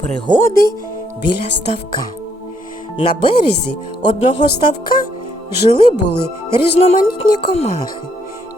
Пригоди біля ставка. На березі одного ставка жили були різноманітні комахи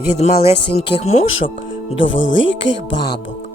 від малесеньких мошок до великих бабок.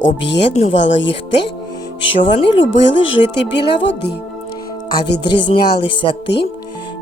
Об'єднувало їх те, що вони любили жити біля води, а відрізнялися тим,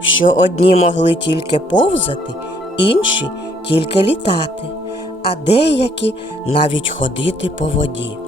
що одні могли тільки повзати, інші тільки літати, а деякі навіть ходити по воді.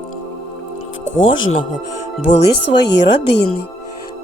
Кожного були свої родини,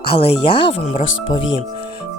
але я вам розповім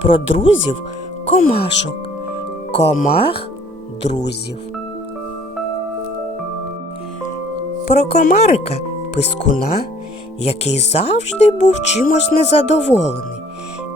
про друзів комашок, комах друзів. Про комарика пискуна, який завжди був чимось незадоволений,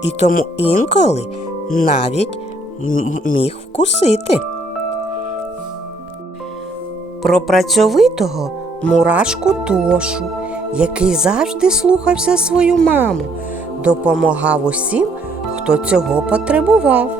і тому інколи навіть міг вкусити. Про працьовитого мурашку Тошу, який завжди слухався свою маму, допомагав усім, хто цього потребував.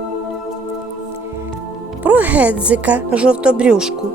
Про гедзика жовтобрюшку,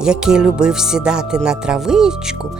який любив сідати на травичку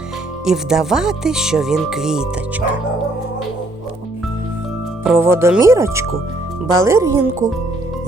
і вдавати, що він квіточка. Про водомірочку балеринку,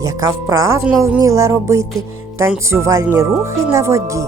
яка вправно вміла робити танцювальні рухи на воді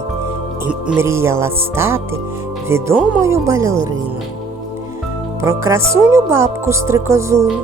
і мріяла стати відомою балериною. Про красуню бабку стрикозуню,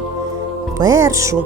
першу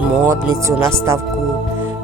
модницю на ставку.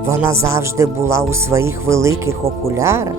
Вона завжди була у своїх великих окулярах,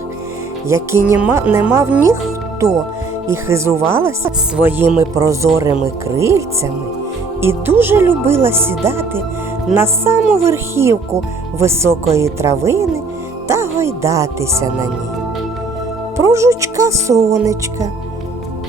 які не мав ніхто, і хизувалася своїми прозорими крильцями і дуже любила сідати на саму верхівку високої травини та гойдатися на ній. Про сонечка,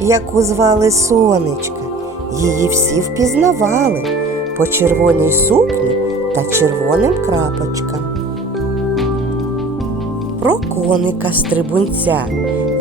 яку звали сонечка, її всі впізнавали по червоній сукні та червоним крапочкам. Про коника стрибунця,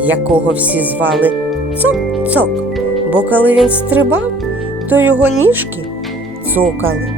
якого всі звали цок-цок, бо коли він стрибав, то його ніжки цокали.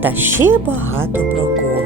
Та ще багато про кого.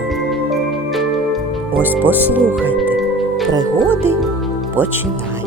Ось послухайте, пригоди починають.